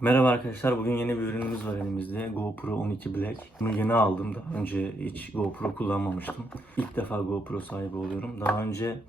Merhaba arkadaşlar. Bugün yeni bir ürünümüz var elimizde. GoPro 12 Black. Bunu yeni aldım. Daha önce hiç GoPro kullanmamıştım. İlk defa GoPro sahibi oluyorum. Daha önce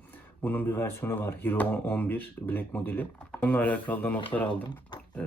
bunun bir versiyonu var. Hero 11 Black modeli. Onunla alakalı da notlar aldım. Ee,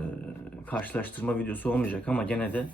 karşılaştırma videosu olmayacak ama gene de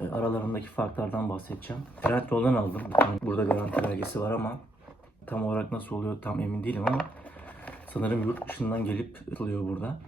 e, aralarındaki farklardan bahsedeceğim. Trendyol'dan aldım. Burada garanti belgesi var ama tam olarak nasıl oluyor tam emin değilim ama sanırım yurt dışından gelip atılıyor burada.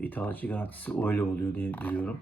İthalatçı garantisi öyle oluyor diye biliyorum.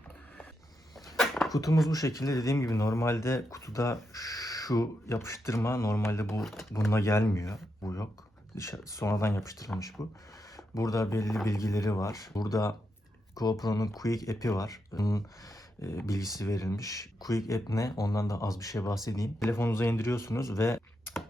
Kutumuz bu şekilde. Dediğim gibi normalde kutuda şu yapıştırma normalde bu bununla gelmiyor. Bu yok. Sonradan yapıştırılmış bu. Burada belli bilgileri var. Burada GoPro'nun Quick app'i var. Bunun e, bilgisi verilmiş. Quick app ne? Ondan da az bir şey bahsedeyim. Telefonunuza indiriyorsunuz ve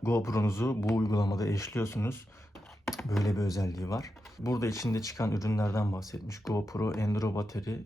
GoPro'nuzu bu uygulamada eşliyorsunuz. Böyle bir özelliği var. Burada içinde çıkan ürünlerden bahsetmiş. GoPro, Enduro bateri e,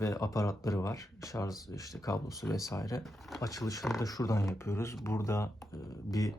ve aparatları var. Şarj işte kablosu vesaire. Açılışını da şuradan yapıyoruz. Burada e, bir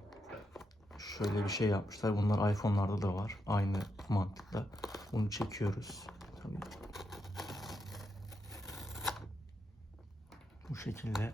şöyle bir şey yapmışlar. Bunlar iPhone'larda da var. Aynı mantıkla. Bunu çekiyoruz. Tabii. Bu şekilde.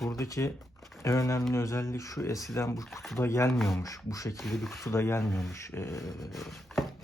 Buradaki en önemli özellik şu eskiden bu kutuda gelmiyormuş. Bu şekilde bir kutuda gelmiyormuş eee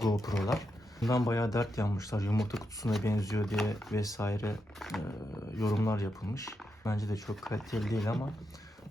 GoPro'lar. Bundan bayağı dert yanmışlar. Yumurta kutusuna benziyor diye vesaire eee, yorumlar yapılmış. Bence de çok kaliteli değil ama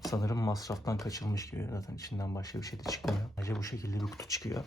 sanırım masraftan kaçılmış gibi. Zaten içinden başka bir şey de çıkmıyor. Bence bu şekilde bir kutu çıkıyor.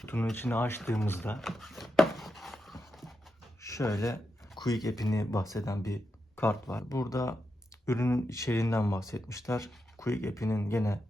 Kutunun içini açtığımızda şöyle Quick app'ini bahseden bir kart var. Burada ürünün içeriğinden bahsetmişler. Quick app'inin gene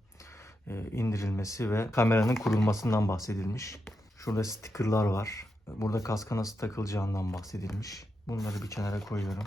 e, indirilmesi ve kameranın kurulmasından bahsedilmiş. Şurada stickerlar var. Burada kaska nasıl takılacağından bahsedilmiş. Bunları bir kenara koyuyorum.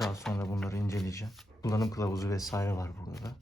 Daha sonra bunları inceleyeceğim. Kullanım kılavuzu vesaire var burada da.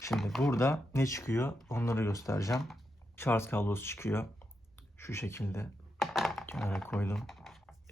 Şimdi burada ne çıkıyor onları göstereceğim. Şarj kablosu çıkıyor. Şu şekilde kenara koydum.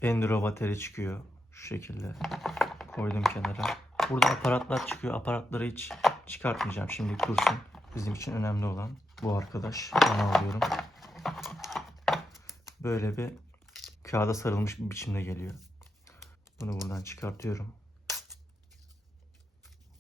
Enduro bateri çıkıyor. Şu şekilde koydum kenara. Burada aparatlar çıkıyor. Aparatları hiç çıkartmayacağım. Şimdi dursun. Bizim için önemli olan bu arkadaş. Onu alıyorum. Böyle bir kağıda sarılmış bir biçimde geliyor. Bunu buradan çıkartıyorum.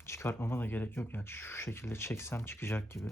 Çıkartmama da gerek yok yani şu şekilde çeksem çıkacak gibi.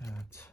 Evet.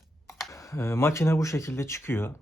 Ee, makine bu şekilde çıkıyor.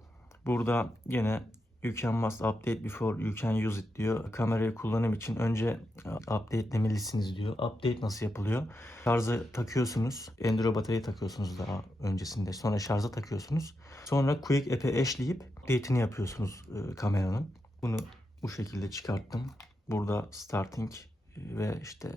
Burada gene You can must update before you can use it diyor. Kamerayı kullanım için önce e, updatelemelisiniz diyor. Update nasıl yapılıyor? Şarjı takıyorsunuz. Enduro bataryayı takıyorsunuz daha öncesinde. Sonra şarja takıyorsunuz. Sonra Quick app'e eşleyip update'ini yapıyorsunuz e, kameranın. Bunu bu şekilde çıkarttım. Burada starting ve işte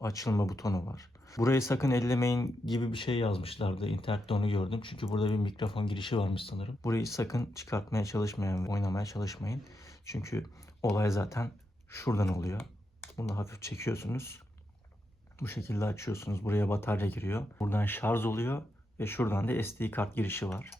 açılma butonu var. Burayı sakın ellemeyin gibi bir şey yazmışlardı. İnternette onu gördüm. Çünkü burada bir mikrofon girişi varmış sanırım. Burayı sakın çıkartmaya çalışmayın oynamaya çalışmayın. Çünkü olay zaten şuradan oluyor. Bunu hafif çekiyorsunuz. Bu şekilde açıyorsunuz. Buraya batarya giriyor. Buradan şarj oluyor ve şuradan da SD kart girişi var.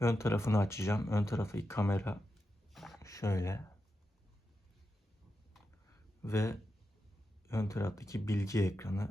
Ön tarafını açacağım. Ön tarafı kamera şöyle. Ve ön taraftaki bilgi ekranı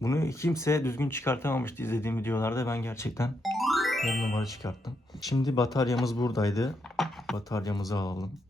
bunu kimse düzgün çıkartamamıştı izlediğim videolarda. Ben gerçekten bir numara çıkarttım. Şimdi bataryamız buradaydı. Bataryamızı alalım.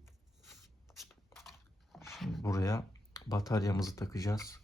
Şimdi buraya bataryamızı takacağız.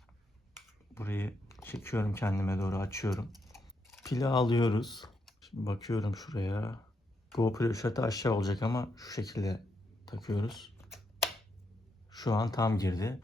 Burayı çekiyorum kendime doğru açıyorum. Pili alıyoruz. Şimdi bakıyorum şuraya. GoPro şatı aşağı olacak ama şu şekilde takıyoruz. Şu an tam girdi.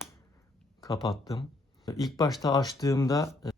Kapattım. İlk başta açtığımda e,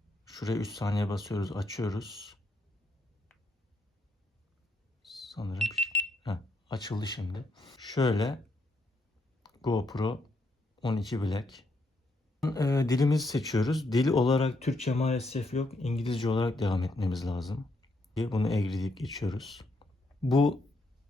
şuraya 3 saniye basıyoruz, açıyoruz. Sanırım Heh, açıldı şimdi. Şöyle GoPro 12 Black. E, dilimizi seçiyoruz. Dil olarak Türkçe maalesef yok. İngilizce olarak devam etmemiz lazım. Bunu agree geçiyoruz. Bu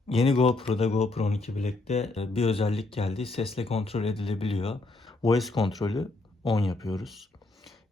yeni GoPro'da GoPro 12 Black'te e, bir özellik geldi. Sesle kontrol edilebiliyor. Voice kontrolü 10 yapıyoruz.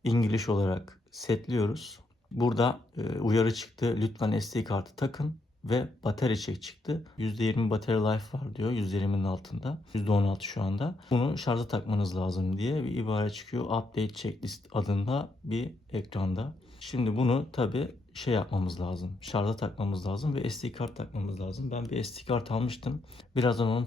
İngiliz olarak setliyoruz. Burada e, uyarı çıktı. Lütfen SD kartı takın ve batarya çek çıktı. %20 battery life var diyor. %20'nin altında. %16 şu anda. Bunu şarja takmanız lazım diye bir ibare çıkıyor. Update checklist adında bir ekranda. Şimdi bunu tabi şey yapmamız lazım. Şarja takmamız lazım ve SD kart takmamız lazım. Ben bir SD kart almıştım. Birazdan onu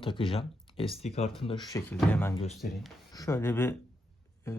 takacağım. SD kartını da şu şekilde hemen göstereyim. Şöyle bir e,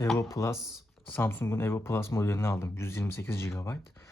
Evo Plus Samsung'un Evo Plus modelini aldım. 128 GB.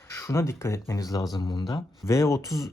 Şuna dikkat etmeniz lazım bunda. V30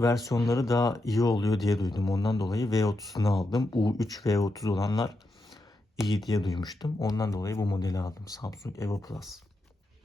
versiyonları daha iyi oluyor diye duydum. Ondan dolayı V30'unu aldım. U3 V30 olanlar iyi diye duymuştum. Ondan dolayı bu modeli aldım. Samsung Evo Plus.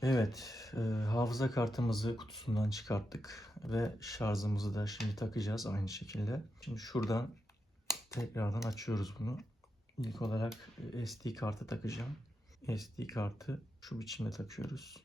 Evet, e, hafıza kartımızı kutusundan çıkarttık ve şarjımızı da şimdi takacağız aynı şekilde. Şimdi şuradan tekrardan açıyoruz bunu. İlk olarak SD kartı takacağım. SD kartı şu biçimde takıyoruz.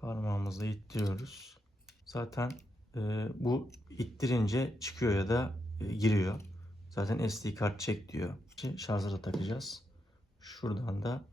Parmağımızla ittiriyoruz. Zaten e, bu ittirince çıkıyor ya da e, giriyor. Zaten SD kart çek diyor. Şarja da takacağız. Şuradan da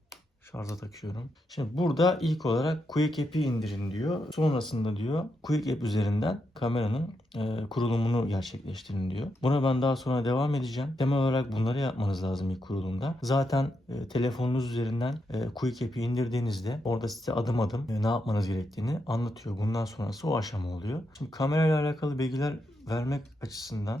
şarja takıyorum. Şimdi burada ilk olarak Quick App'i indirin diyor. Sonrasında diyor Quick App üzerinden kameranın e, kurulumunu gerçekleştirin diyor. Buna ben daha sonra devam edeceğim. Temel olarak bunları yapmanız lazım ilk kurulumda. Zaten e, telefonunuz üzerinden e, Quick App'i indirdiğinizde orada size adım adım e, ne yapmanız gerektiğini anlatıyor. Bundan sonrası o aşama oluyor. Şimdi kamerayla alakalı bilgiler vermek açısından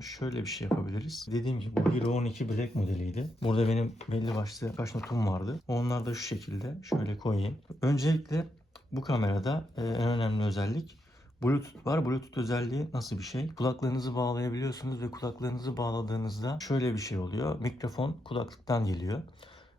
şöyle bir şey yapabiliriz. Dediğim gibi bu Hero 12 Black modeliydi. Burada benim belli başlı kaç notum vardı. Onlar da şu şekilde. Şöyle koyayım. Öncelikle bu kamerada e, en önemli özellik Bluetooth var. Bluetooth özelliği nasıl bir şey? Kulaklarınızı bağlayabiliyorsunuz ve kulaklarınızı bağladığınızda şöyle bir şey oluyor. Mikrofon kulaklıktan geliyor.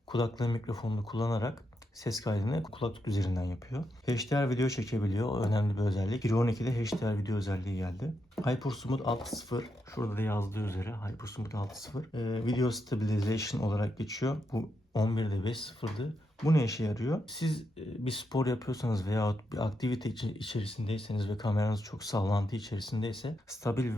Kulaklığın mikrofonunu kullanarak ses kaydını kulaklık üzerinden yapıyor. HDR video çekebiliyor. Önemli bir özellik. Hero 12'de HDR video özelliği geldi. HyperSmooth 6.0 şurada da yazdığı üzere HyperSmooth 6.0 e, Video Stabilization olarak geçiyor. Bu 11'de 5.0'dı. Bu ne işe yarıyor? Siz e, bir spor yapıyorsanız veya bir aktivite içerisindeyseniz ve kameranız çok sallantı içerisindeyse stabil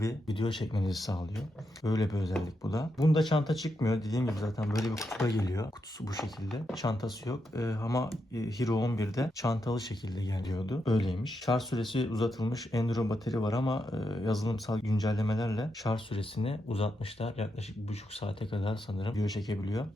bir video çekmenizi sağlıyor. Böyle bir özellik bu da. Bunda çanta çıkmıyor. Dediğim gibi zaten böyle bir kutuda geliyor. Kutusu bu şekilde. Çantası yok. Ee, ama e, Hero 11'de çantalı şekilde geliyordu. Öyleymiş. Şarj süresi uzatılmış. Enduro bateri var ama e, yazılımsal güncellemelerle şarj süresini uzatmışlar. Yaklaşık bir buçuk saate kadar sanırım video çekebiliyor.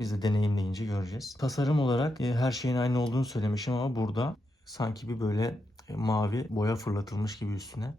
Biz de deneyimleyince göreceğiz. Tasarım olarak e, her şeyin aynı olduğunu söylemişim ama burada sanki bir böyle e, mavi boya fırlatılmış gibi üstüne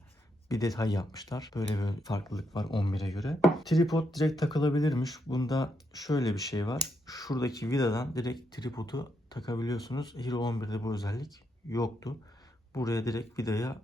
bir detay yapmışlar. Böyle bir farklılık var 11'e göre. Tripod direkt takılabilirmiş. Bunda şöyle bir şey var. Şuradaki vidadan direkt tripodu takabiliyorsunuz. Hero 11'de bu özellik yoktu. Buraya direkt vidaya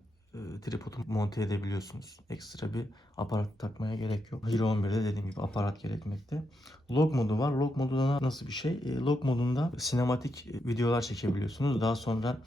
tripodu monte edebiliyorsunuz. Ekstra bir aparat takmaya gerek yok. Hero 11'de dediğim gibi aparat gerekmekte. Log modu var. Log modu da nasıl bir şey? E, log modunda sinematik e, videolar çekebiliyorsunuz. Daha sonra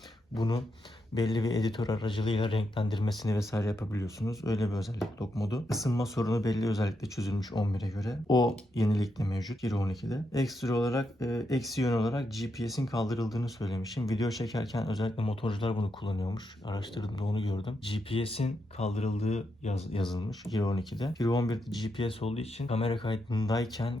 bunu belli bir editör aracılığıyla renklendirmesini vesaire yapabiliyorsunuz. Öyle bir özellik log modu. Isınma sorunu belli özellikle çözülmüş 11'e göre. O yenilik de mevcut Hero 12'de. Ekstra olarak, e, eksi yön olarak GPS'in kaldırıldığını söylemişim. Video çekerken özellikle motorcular bunu kullanıyormuş. Araştırdığımda onu gördüm. GPS'in kaldırıldığı yaz- yazılmış Hero 12'de. Hero 11'de GPS olduğu için kamera kaydındayken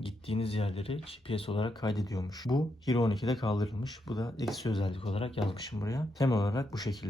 gittiğiniz yerleri GPS olarak kaydediyormuş. Bu Hero 12'de kaldırılmış. Bu da eksi özellik olarak yazmışım buraya. Temel olarak bu şekilde.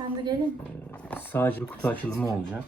Ben de gelin. Sadece bir kutu açılımı olacak.